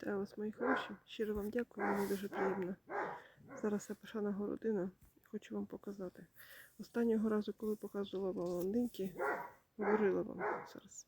Вітаю вас, мої хороші. Щиро вам дякую, мені дуже приємно. Зараз я пішла на городину і хочу вам показати. Останнього разу, коли показувала вам лондинки, говорила вам зараз.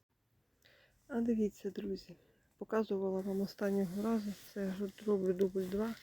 А дивіться, друзі, показувала вам останнього разу. Це я роблю дубль 2.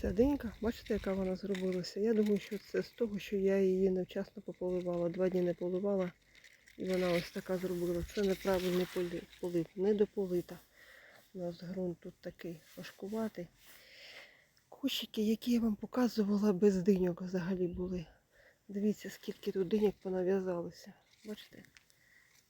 Ця динька, бачите, яка вона зробилася? Я думаю, що це з того, що я її невчасно пополивала. Два дні не поливала, і вона ось така зробила. Це неправильний полив не дополита. У нас ґрунт тут такий важкуватий. Кущики, які я вам показувала, без диньок взагалі були. Дивіться, скільки тут диньок понав'язалося. Бачите?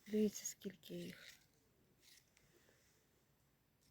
Дивіться, скільки їх.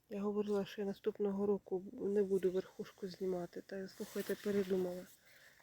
Я говорила, що я наступного року не буду верхушку знімати. Та слухайте, передумала.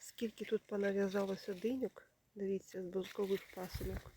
Скільки тут понав'язалося диньок. Дивіться, з бузкових пасинок.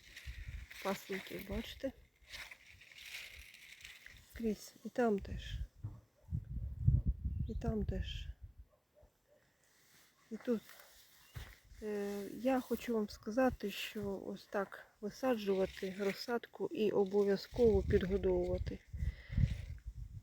Пасинків, бачите? Скрізь. І там теж. І там теж. І тут. Е, я хочу вам сказати, що ось так висаджувати розсадку і обов'язково підгодовувати.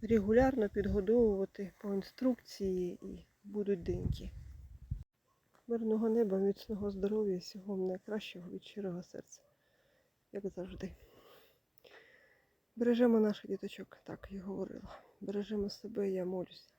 Регулярно підгодовувати по інструкції і будуть диньки. Мирного неба, міцного здоров'я, всього найкращого від щирого серця. Як завжди. Бережемо наших діточок, так і говорила. Бережемо себе, я молюся.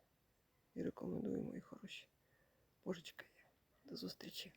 І рекомендую, мої хороші. Божечка є. До зустрічі.